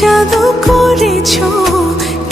জাদু করেছ,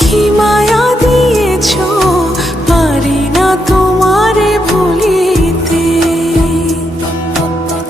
কি মায়া দিয়েছ, পারি না তোমারে ভুলিতে।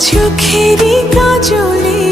চোখেরই কাজলে,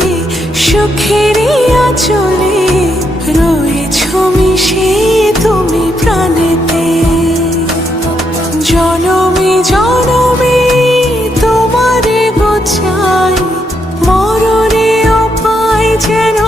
সুখেরই আচলে রয়েছো মিশে তুমি প্রাণেতে। জনমে জনমে তোমারে গোছাই মরণেও পাই যেন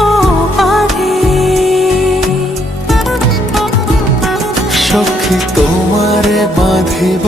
তোমারে বাঁধিব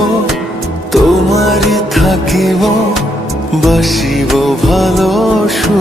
তোমারে থাকিব বসিব ভালো শুধু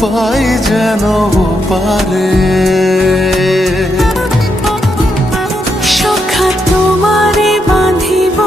পাই যেন পারে। তোমারে বাঁধিব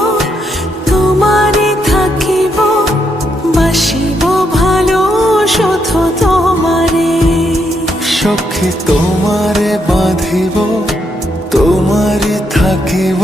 তোমারে থাকিব বাসিব ভালো তোমারে। তোমারে বাঁধিব তোমারে থাকিব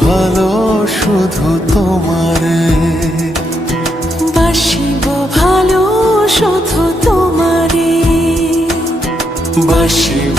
ভালো শুধু তোমারে।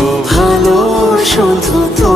不怕路长多陡。